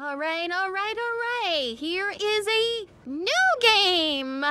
All right, all right, all right. Here is a new game.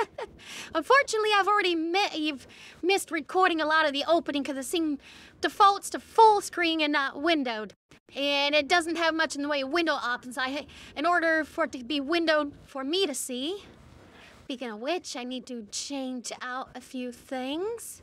Unfortunately, I've already met, you've missed recording a lot of the opening because the scene defaults to full screen and not windowed. And it doesn't have much in the way of window options. I, in order for it to be windowed for me to see, speaking of which, I need to change out a few things,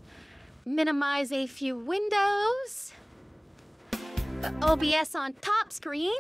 minimize a few windows, uh, OBS on top screen.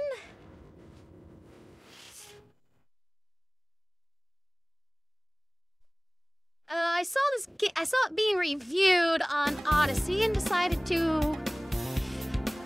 Uh, I saw this. I saw it being reviewed on Odysee and decided to.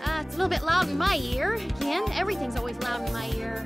Uh, it's a little bit loud in my ear. Again, everything's always loud in my ear.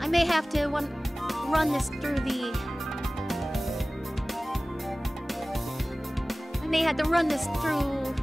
I may have to run this through the. I may have to run this through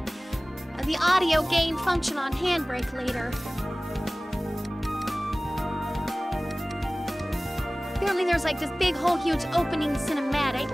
the audio gain function on Handbrake later. There's like this big whole huge opening cinematic.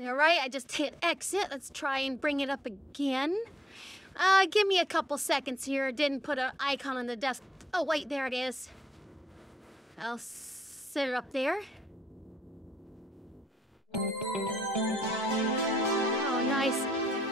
Alright, I just hit exit. Let's try and bring it up again. Uh, give me a couple seconds here. Didn't put an icon on the desk. Oh, wait, there it is. I'll set it up there.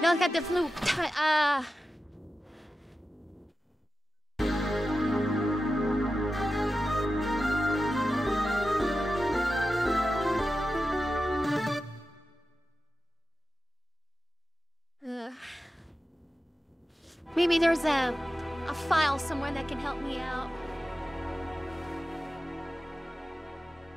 Look at the flute. Uh. Uh, maybe there's a, a file somewhere that can help me out.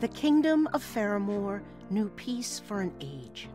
The kingdom of Faramore knew peace for an age,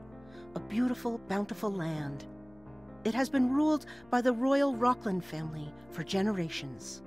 a beautiful, bountiful land. It has been ruled by the royal Rockland family for generations.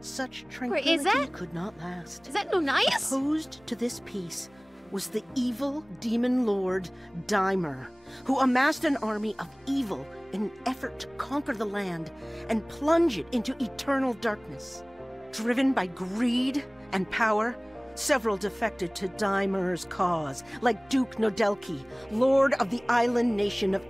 Such tranquility Wait, is that- could not last. Is that no nice? Opposed to this peace was the evil demon lord Daimur, who amassed an army of evil in an effort to conquer the land and plunge it into eternal darkness. Driven by greed and power, several defected to Daimur's cause, like Duke Nodelki, lord of the island nation of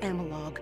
Amalog.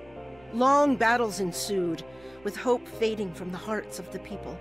Long battles ensued, with hope fading from the hearts of the people.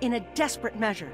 In a desperate measure,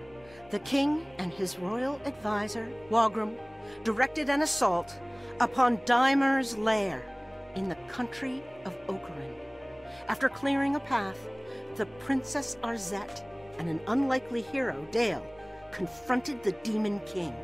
the king and his royal advisor, Wagram, directed an assault upon Daimur's lair in the country of Okarin. After clearing a path, the Princess Arzette and an unlikely hero, Dale, confronted the Demon King.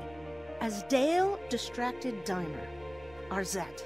As Dale distracted Daimur, Arzette,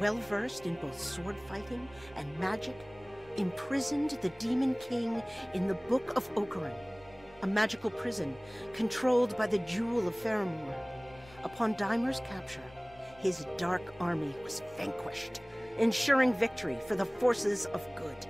well versed in both sword fighting and magic, imprisoned the Demon King in the Book of Okarin, a magical prison controlled by the Jewel of Faramore. Upon Daimur's capture, his dark army was vanquished, ensuring victory for the forces of good.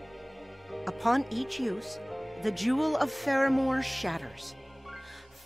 Upon each use, the Jewel of Faramore shatters.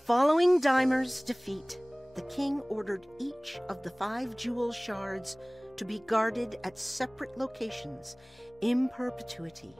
Following Daimur's defeat, the king ordered each of the five jewel shards to be guarded at separate locations in perpetuity.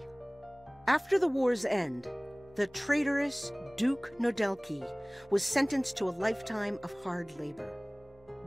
After the war's end, the traitorous Duke Nodelki was sentenced to a lifetime of hard labor.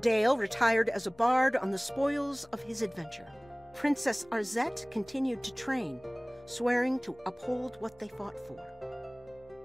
Dale retired as a bard on the spoils of his adventure. Princess Arzette continued to train, swearing to uphold what they fought for.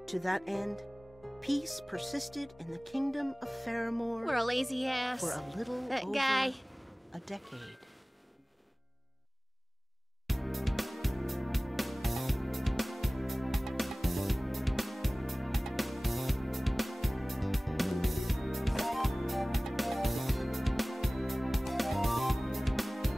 To that end, peace persisted in the kingdom of Faramore We're a lazy ass. for a little that over guy. a decade.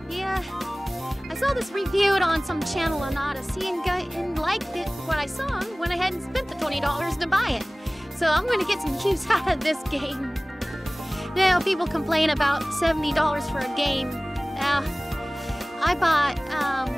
Yeah. I saw this reviewed on some channel on Odysee and, got, and liked it, what I saw, went ahead and spent the $20 to buy it. So I'm to get some use out of this game. Now, people complain about $70 for a game. Now, I bought um,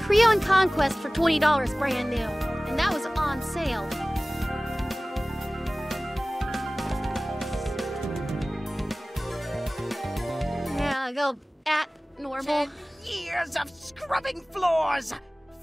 Creon Conquest for $20 brand new, and that was on sale. Yeah, go at normal. Ten years of scrubbing floors,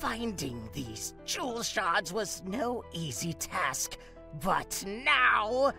Finding these jewel shards was no easy task, but now.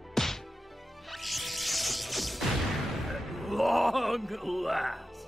At long last,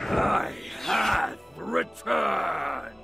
I have returned.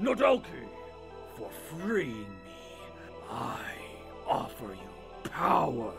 Nodoki, for freeing me, I offer you power.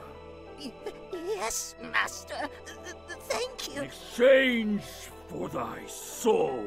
Yes, Master. Th- th- thank In you. exchange for thy soul.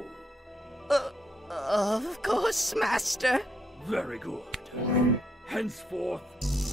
Uh, of course, Master. Very good. Henceforth,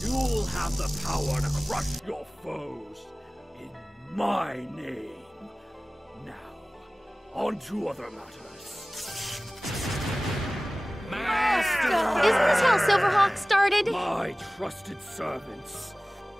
you'll have the power to crush your foes in my name. Now, on to other matters. Master! Isn't this how Silverhawk started? My trusted servants,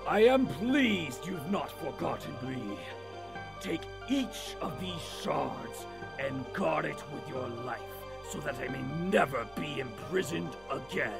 I am pleased you've not forgotten me. Take each of these shards and guard it with your life so that I may never be imprisoned again.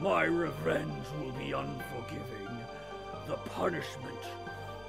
My revenge will be unforgiving. The punishment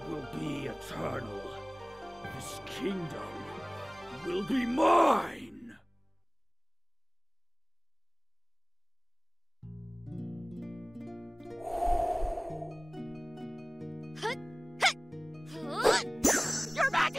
will be eternal. This kingdom will be mine!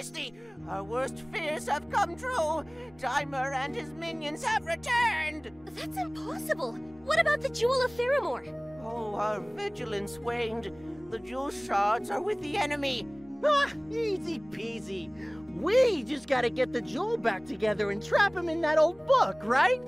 Majesty, our worst fears have come true. Daimur and his minions have returned. That's impossible. What about the Jewel of Faramore? Oh, our vigilance waned. The jewel shards are with the enemy. Ah, easy peasy. We just gotta get the jewel back together and trap him in that old book, right?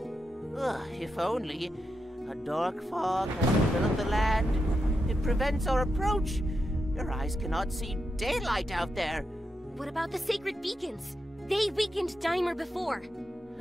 Ugh, if only. A dark fog has enveloped the land. It prevents our approach. Your eyes cannot see daylight out there. What about the sacred beacons? They weakened Daimur before.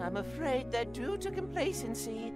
I'm afraid that due to complacency,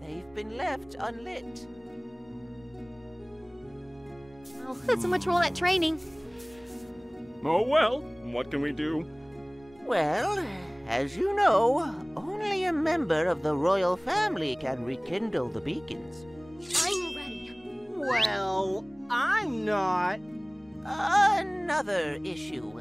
they've been left unlit. Oh, that's so much for all that training. Oh well, what can we do? Well, as you know, only a member of the royal family can rekindle the beacons. I'm ready. Well, I'm not. Another issue.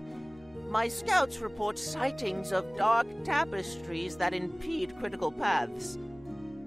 My scouts report sightings of dark tapestries that impede critical paths.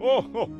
Oh, oh,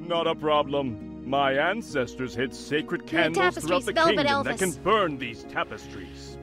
not a problem. My ancestors hid sacred candles throughout the Velvet kingdom that can burn these tapestries.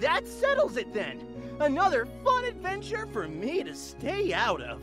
That settles it then. Another fun adventure for me to stay out of.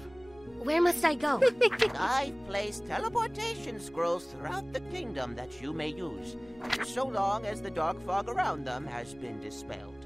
Where must I go? I've placed teleportation scrolls throughout the kingdom that you may use, so long as the dark fog around them has been dispelled.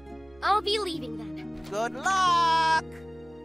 I'll be leaving then. Good luck!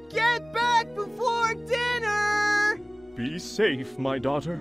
Get back before dinner! Be safe, my daughter.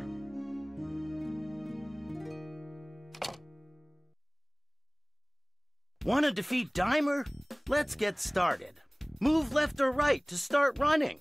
Want to defeat Daimur? Let's get started. Move left or right to start running.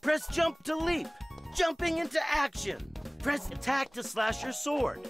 Press jump to leap. Jumping into action. Press attack to slash your sword.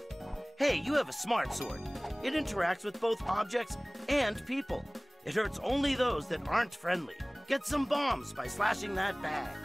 Hey, you have a smart sword. It interacts with both objects and people. It hurts only those that aren't friendly. Get some bombs by slashing that bag.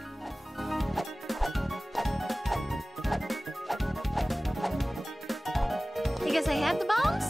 I guess I have the bombs?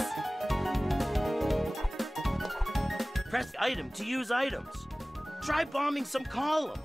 Press item to use items. Try bombing some column.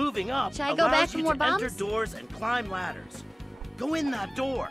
Moving up Should I go back for you more to enter doors and climb ladders. Go in that door.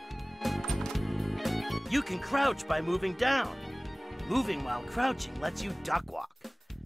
You can crouch by moving down. Moving while crouching lets you duck walk.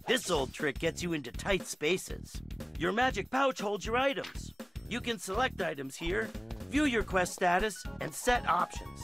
This old trick gets you into tight spaces. Your magic pouch holds your items. You can select items here, view your quest status, and set options.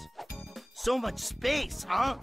So much space, huh?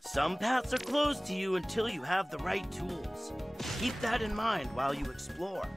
Some paths are closed to you until you have the right tools. Keep that in mind while you explore.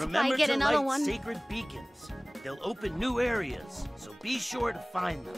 If I Remember get to another light one. sacred beacons. They'll open new areas, so be sure to find them.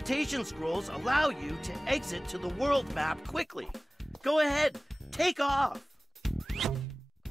Teleportation scrolls allow you to exit to the world map quickly. Go ahead, take off.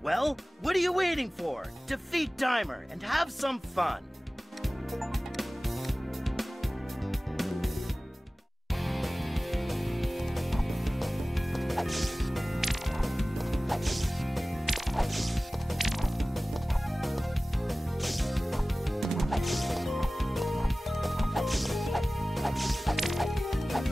Well, what are you waiting for? Defeat Daimur and have some fun.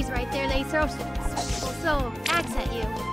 Trees right there. They throw so axe at you.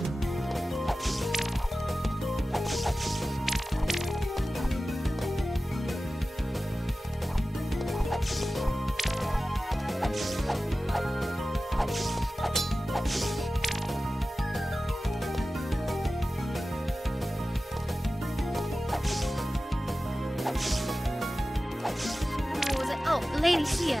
Lady Sia.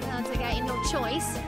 Sounds like I had no choice.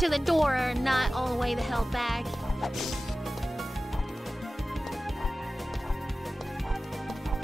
To the door, not all the way the hell back.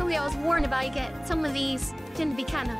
Yeah, I was warned about you get some of these tend to be kind of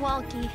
wonky.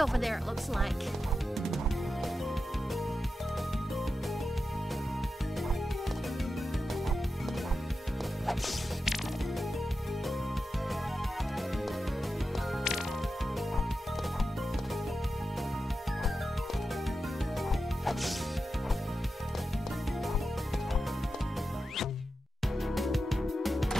Over there. It looks like.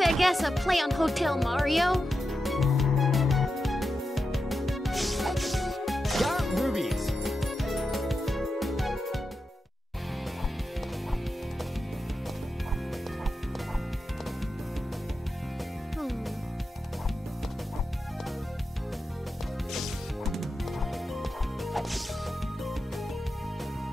I guess, a play on Hotel Mario.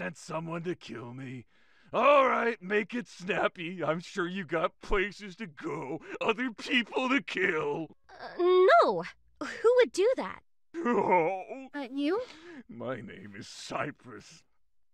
Sent someone to kill me. All right, make it snappy. I'm sure you got places to go, other people to kill. Uh, no! Who would do that? Oh, Uh, you? my name is Cypress.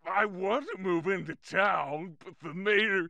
I want to move into town, but the mayor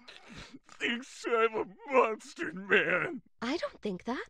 thinks I'm a monster man. I don't think that.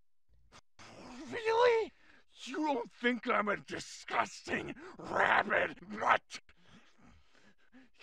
Really? You don't think I'm a disgusting rabid nut?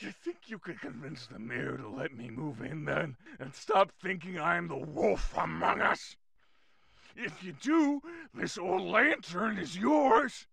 You think you could convince the mayor to let me move in then and stop thinking I'm the wolf among us? If you do, this old lantern is yours.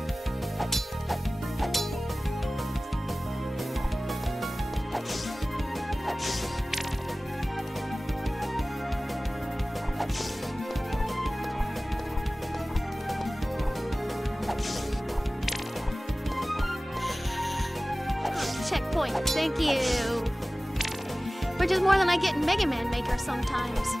Which is more than I get in Mega Man Maker sometimes.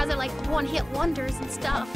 Guys are like one-hit wonders and stuff.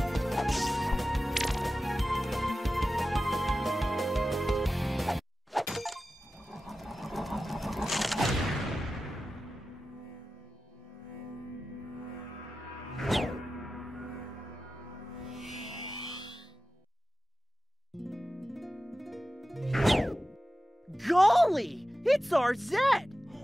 Golly! It's RZ!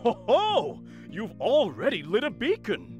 Ho ho! You've already lit a beacon.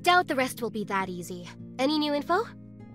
I doubt the rest will be that easy. Any new info?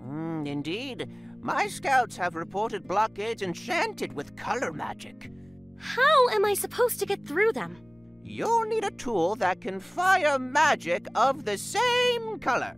Mm, indeed. My scouts have reported blockades enchanted with color magic. How am I supposed to get through them? You'll need a tool that can fire magic of the same color.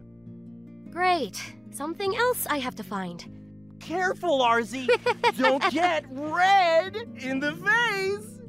Great. Something else I have to find. Careful, RZ! Don't get red in the face!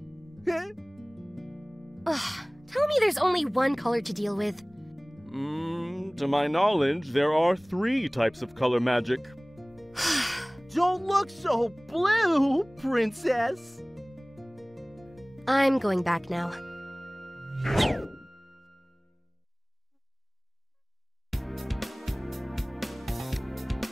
Ugh. Tell me there's only one color to deal with. Mm, to my knowledge, there are three types of color magic. Don't look so blue, princess! I'm going back now. Oh,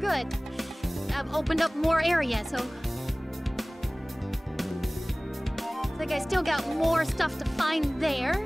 good. I've opened up more area, so. Looks like I still got more stuff to find there.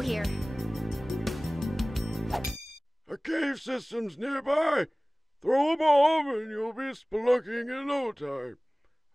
Go here. A cave system's nearby. Throw a bomb and you'll be spelunking in no time.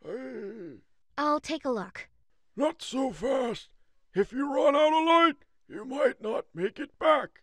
Hey. I'll take a look. Not so fast. If you run out of light, you might not make it back.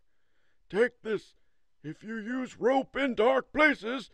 Take this. If you use rope in dark places,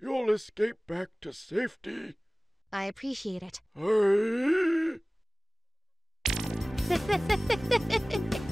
you'll escape back to safety. I appreciate it. Hey.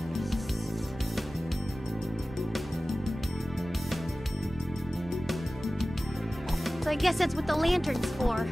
I guess that's what the lantern's for.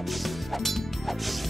Drop some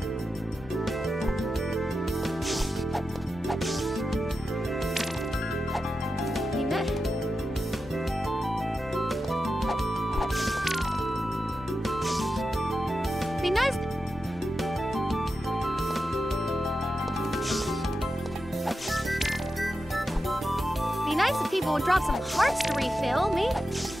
refill me. It's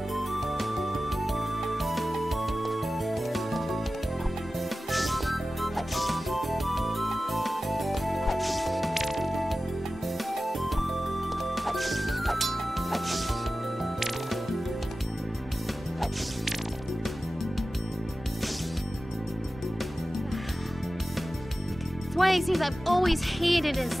of these things I've always hated is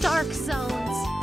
dark zones.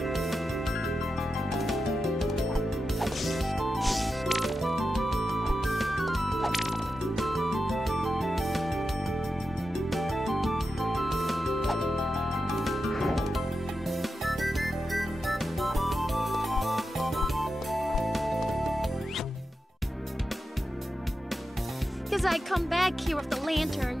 Because I come back here with the lantern.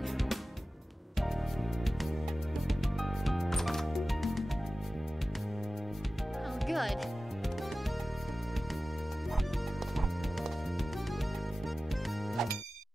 Oh, good.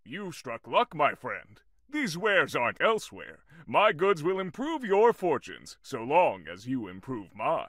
You struck luck, my friend. These wares aren't elsewhere. My goods will improve your fortunes, so long as you improve mine.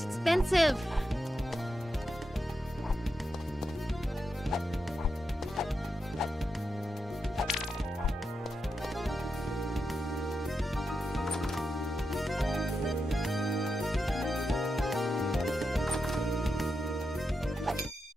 That's expensive.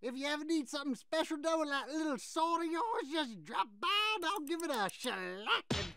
If you ever need something special done with that little sword of yours, just drop by and I'll give it a shellacking.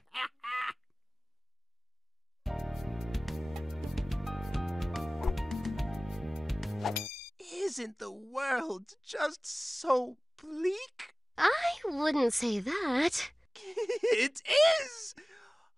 Isn't the world just so bleak? I wouldn't say that. it is!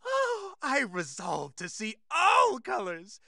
Oh, I resolve to see all colors,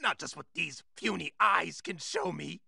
not just what these puny eyes can show me.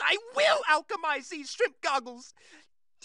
I will alchemize these shrimp goggles.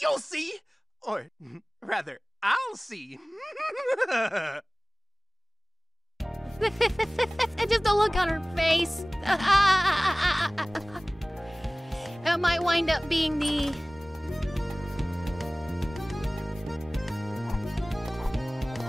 You'll see. Or, rather, I'll see. Just a look on her face. it might wind up being the.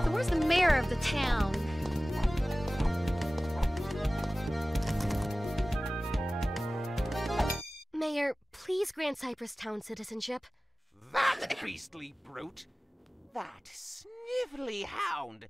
So where's the mayor of the town? Mayor, please grant Cypress Town citizenship. that beastly brute. That snivelly hound!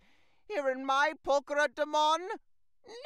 Here in my Pulchra Demon?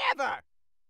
Never!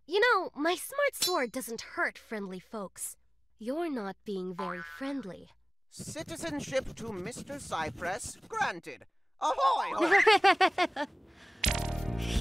You know, my smart sword doesn't hurt friendly folks. You're not being very friendly. Citizenship to Mr. Cypress granted. Ahoy! ho!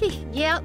yep.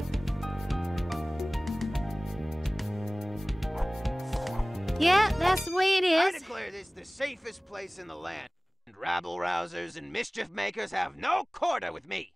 Yeah, that's the way it is. I declare this the safest place in the land. And rabble rousers and mischief makers have no quarter with me.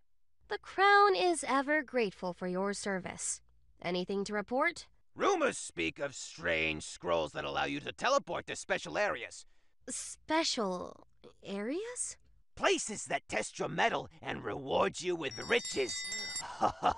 The Crown is ever grateful for your service. Anything to report? Rumors speak of strange scrolls that allow you to teleport to special areas. Special areas? Places that test your mettle and reward you with riches.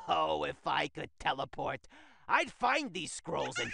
Oh, if I could teleport, I'd find these scrolls and.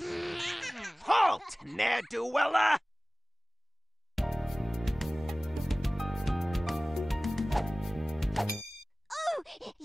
Halt, ne'er do! Oh,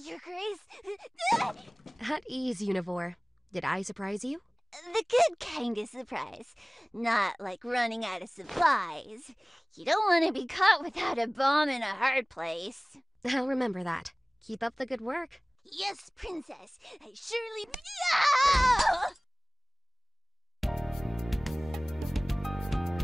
Your Grace. At ease, Univore. Did I surprise you? The good kind of surprise. Not like running out of supplies. You don't want to be caught without a bomb in a hard place. I'll remember that. Keep up the good work. Yes, Princess. I surely.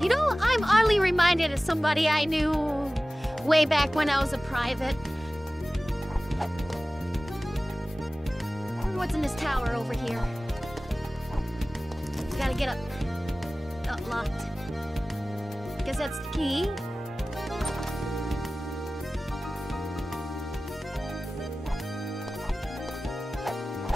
You know, I'm oddly reminded of somebody I knew way back when I was a private. What's in this tower over here? Gotta get up. Oh, locked. Guess that's the key.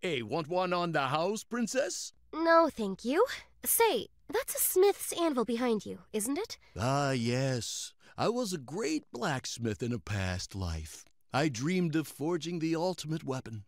Hey, want one on the house, princess? No, thank you. Say, that's a smith's anvil behind you, isn't it? Ah, yes. I was a great blacksmith in a past life. I dreamed of forging the ultimate weapon.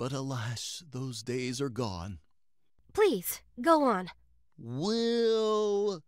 But alas, those days are gone. Please, go on. Well,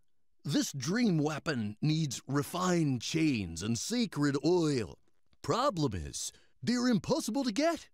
this dream weapon needs refined chains and sacred oil. Problem is, they're impossible to get.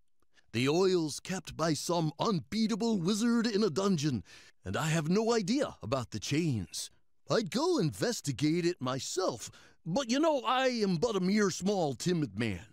The oil's kept by some unbeatable wizard in a dungeon, and I have no idea about the chains. I'd go investigate it myself, but you know, I am but a mere small, timid man.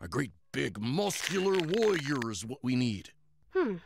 A great big, muscular warrior is what we need. Hmm.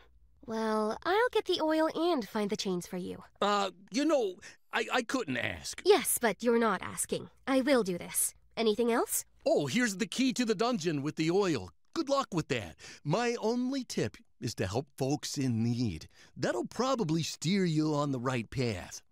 Well, I'll get the oil and find the chains for you. Uh, you know, I, I couldn't ask. Yes, but you're not asking. I will do this. Anything else? Oh, here's the key to the dungeon with the oil. Good luck with that. My only tip is to help folks in need. That'll probably steer you on the right path.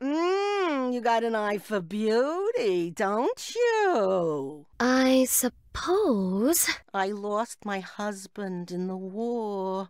Mmm, you got an eye for beauty, don't you? I suppose. I lost my husband in the war.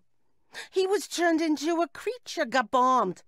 He was turned into a creature, got bombed.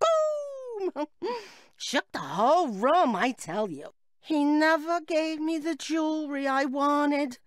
Boom! Shook the whole room, I tell you. He never gave me the jewelry I wanted.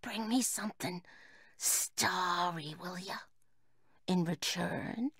Bring me something starry, will ya? In return,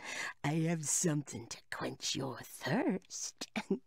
I have something to quench your thirst.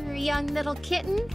Your young little kitten.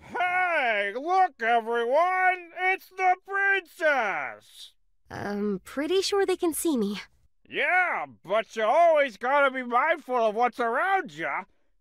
Hey, look, everyone! It's the princess! I'm pretty sure they can see me. Yeah, but you always gotta be mindful of what's around you.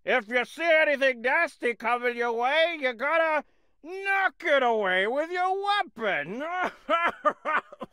If you see anything nasty coming your way, you gotta knock it away with your weapon.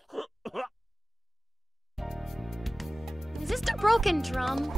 Is this the broken drum?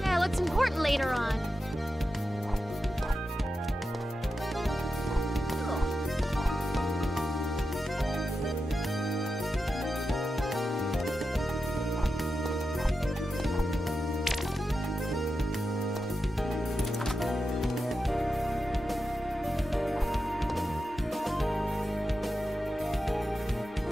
Yeah, it looks important later on.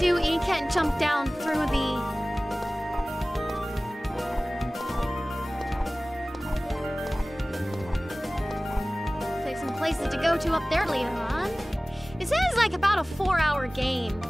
And he can't do, jump down through the. There's some places to go to up there later on. It sounds like about a four hour game.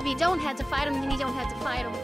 If you don't have to fight him, then you don't have to fight him.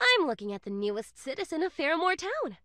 I'm looking at the newest citizen of Faramore Town.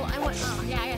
I I went. Oh, yeah, yeah.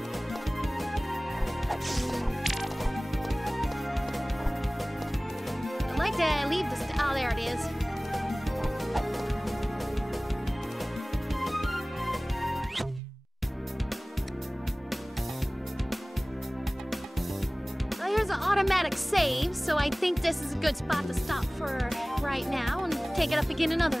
I think this is a good spot to stop for right now and take it up again another.